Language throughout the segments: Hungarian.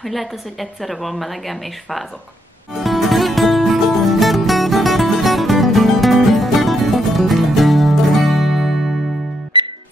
hogy lehet az, hogy egyszerre van melegem és fázok.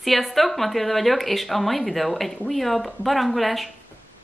Sziasztok, Matilda vagyok, és a mai videó egy újabb barangolás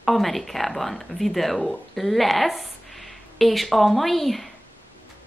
Amerikában videó lesz, és a mai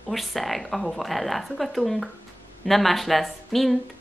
ország, ahova ellátogatunk, nem más lesz, mint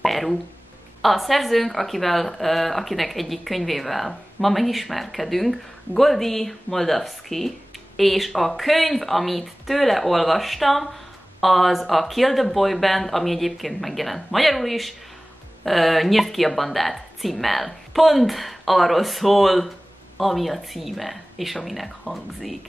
Peru. A szerzőnk, akivel, akinek egyik könyvével ma megismerkedünk, Goldi Moldavski, és a könyv, amit tőle olvastam, az a Kill the Boy Band, ami egyébként megjelent magyarul is, Nyírt ki a bandát címmel. Pont arról szól, ami a címe, és aminek hangzik.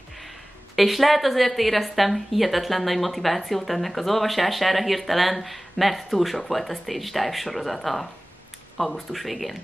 És lehet azért éreztem hihetetlen nagy motivációt ennek az olvasására hirtelen, mert túl sok volt a Stage Dive sorozat a augusztus végén.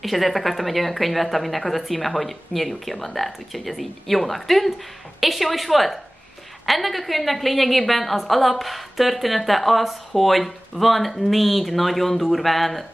És ezért akartam egy olyan könyvet, aminek az a címe, hogy nyírjuk ki a bandát, úgyhogy ez így jónak tűnt, és jó is volt. Ennek a könyvnek lényegében az alap története az, hogy van négy nagyon durván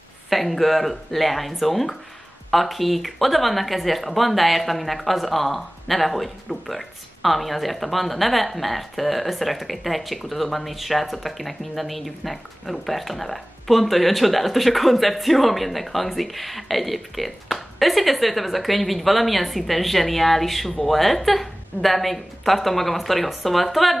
fangirl leányzónk, akik oda vannak ezért a bandáért, aminek az a neve, hogy Ruperts. Ami azért a banda neve, mert összeraktak egy tehetségkutatóban négy srácot, akinek mind a négyüknek Rupert a neve. Pont olyan csodálatos a koncepció, ami ennek hangzik egyébként. Őszintén szerintem ez a könyv így valamilyen szinten zseniális volt, de még tartom magam a sztorihoz, szóval tovább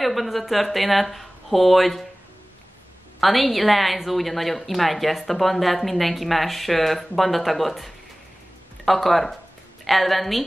jobban az a történet, hogy a négy leányzó ugye nagyon imádja ezt a bandát, mindenki más bandatagot akar elvenni,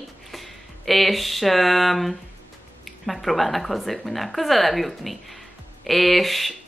és um, megpróbálnak hozzájuk minél közelebb jutni. És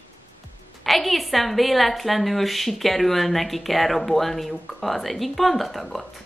egészen véletlenül sikerül nekik elrabolniuk az egyik bandatagot.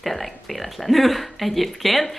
Tényleg véletlenül egyébként.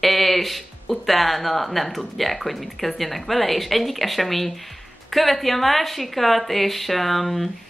És utána nem tudják, hogy mit kezdjenek vele, és egyik esemény követi a másikat, és um,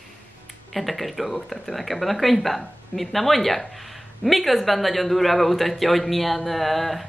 érdekes dolgok történnek ebben a könyvben. Mit nem mondjak? Miközben nagyon durva bemutatja, hogy milyen uh,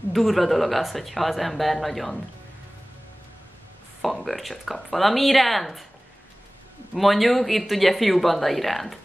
durva dolog az, hogyha az ember nagyon fangörcsöt kap valami iránt. Mondjuk itt ugye fiúbanda iránt.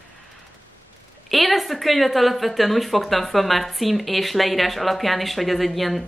Én ezt a könyvet alapvetően úgy fogtam föl már cím és leírás alapján is, hogy ez egy ilyen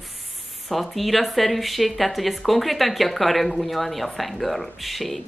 szatíra-szerűség, tehát hogy ez konkrétan ki akarja gúnyolni a fangirlség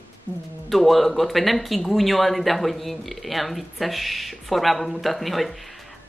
dolgot, vagy nem kigúnyolni, de hogy így ilyen vicces formában mutatni, hogy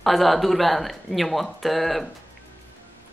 az a durván nyomott uh,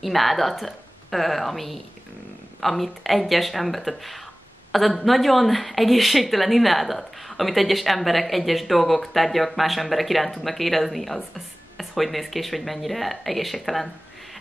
imádat, uh, ami, amit egyes ember, tehát az a nagyon egészségtelen imádat, amit egyes emberek, egyes dolgok, tárgyak más emberek iránt tudnak érezni, az, az, ez hogy néz ki, és hogy mennyire egészségtelen.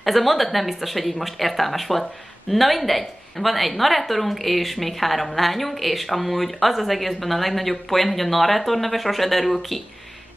Ez a mondat nem biztos, hogy így most értelmes volt. Na mindegy, van egy narrátorunk és még három lányunk, és amúgy az az egészben a legnagyobb poén, hogy a narrátor neve sose derül ki.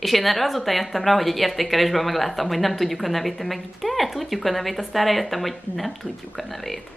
És én erre azután jöttem rá, hogy egy értékelésből megláttam, hogy nem tudjuk a nevét, én meg de tudjuk a nevét, aztán rájöttem, hogy nem tudjuk a nevét.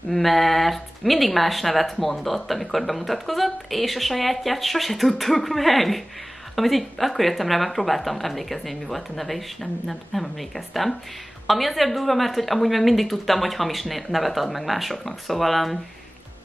Mert mindig más nevet mondott, amikor bemutatkozott, és a sajátját sose tudtuk meg. Amit így akkor jöttem rá, meg próbáltam emlékezni, hogy mi volt a neve, és nem, nem, nem emlékeztem. Ami azért durva, mert hogy amúgy meg mindig tudtam, hogy hamis nevet ad meg másoknak, szóval um,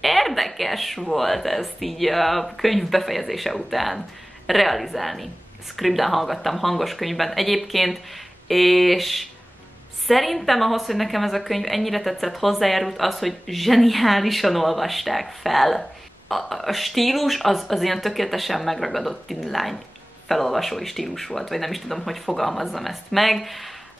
érdekes volt ezt így a könyv befejezése után realizálni. Scriptben hallgattam hangos könyvben egyébként, és szerintem ahhoz, hogy nekem ez a könyv ennyire tetszett, hozzájárult az, hogy zseniálisan olvasták fel. A, a stílus az, az ilyen tökéletesen megragadott tinlány felolvasói stílus volt, vagy nem is tudom, hogy fogalmazzam ezt meg.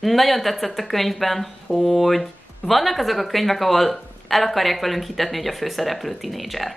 Nagyon tetszett a könyvben, hogy vannak azok a könyvek, ahol el akarják velünk hitetni, hogy a főszereplő tinédzser.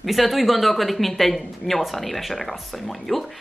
Viszont úgy gondolkodik, mint egy 80 éves öreg asszony mondjuk.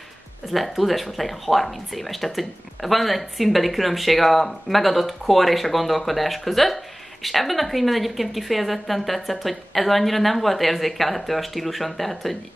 Ez lehet túlzás volt, legyen 30 éves. Tehát, hogy van egy szintbeli különbség a megadott kor és a gondolkodás között, és ebben a könyvben egyébként kifejezetten tetszett, hogy ez annyira nem volt érzékelhető a stíluson, tehát, hogy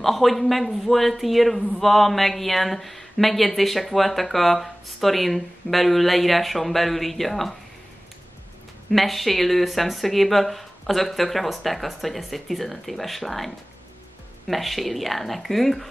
ahogy meg volt írva, meg ilyen megjegyzések voltak a sztorin belül, leíráson belül így a mesélő szemszögéből, azok tökre hozták azt, hogy ezt egy 15 éves lány meséli el nekünk,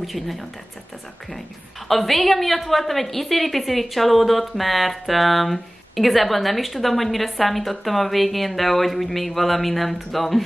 úgyhogy nagyon tetszett ez a könyv. A vége miatt voltam egy iciri csalódott, mert um, igazából nem is tudom, hogy mire számítottam a végén, de hogy úgy még valami, nem tudom,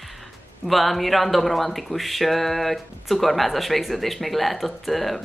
valami random romantikus uh, cukormázas végződést még lehet ott uh,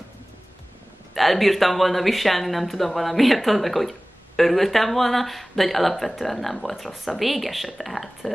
elbírtam volna viselni, nem tudom valamiért annak, hogy örültem volna, de hogy alapvetően nem volt rossz a vége se, tehát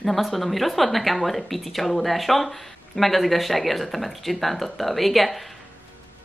nem azt mondom, hogy rossz volt, nekem volt egy pici csalódásom, meg az igazságérzetemet kicsit bántotta a vége,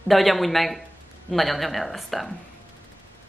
de hogy amúgy meg nagyon-nagyon élveztem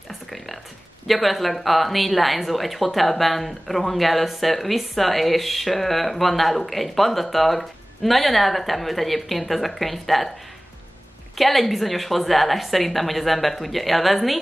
ezt a könyvet. Gyakorlatilag a négy lányzó egy hotelben rohangál össze-vissza, és van náluk egy bandatag. Nagyon elvetemült egyébként ez a könyv, tehát kell egy bizonyos hozzáállás szerintem, hogy az ember tudja élvezni,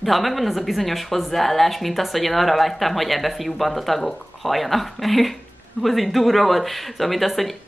de ha megvan az a bizonyos hozzáállás, mint az, hogy én arra vágytam, hogy ebbe fiú bandatagok halljanak meg, az így durva volt. Szóval, mint az, hogy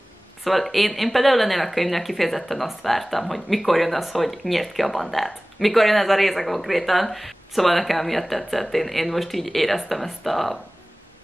Szóval én, én például ennél a könyvnél kifejezetten azt vártam, hogy mikor jön az, hogy nyírt ki a bandát. Mikor jön ez a része konkrétan. Szóval nekem miatt tetszett. Én, én most így éreztem ezt a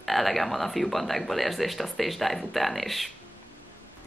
elegem van a fiúbandákból érzést a stage dive után, és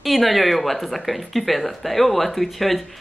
így nagyon jó volt ez a könyv, kifejezetten jó volt, úgyhogy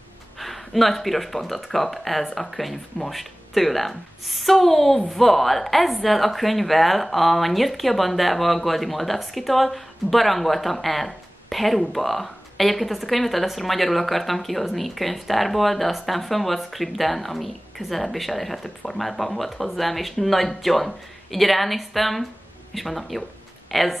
nagy piros pontot kap ez a könyv most tőlem. Szóval ezzel a könyvvel, a Nyírt ki a bandával Goldi Moldavskitól barangoltam el Peruba. Egyébként ezt a könyvet először magyarul akartam kihozni könyvtárból, de aztán fönn volt Scriptden, ami közelebb és elérhetőbb formátban volt hozzám, és nagyon így ránéztem, és mondom, jó, ez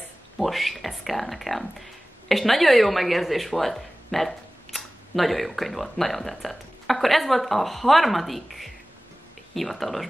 most, ez kell nekem. És nagyon jó megérzés volt, mert nagyon jó könyv volt, nagyon tetszett. Akkor ez volt a harmadik hivatalos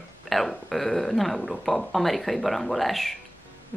nem Európa, amerikai barangolás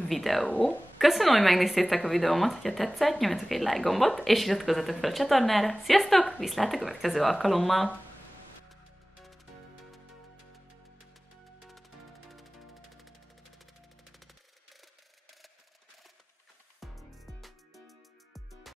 videó. Köszönöm, hogy megnéztétek a videómat, hogyha tetszett, nyomjatok egy like gombot, és iratkozzatok fel a csatornára. Sziasztok, viszlát a következő alkalommal!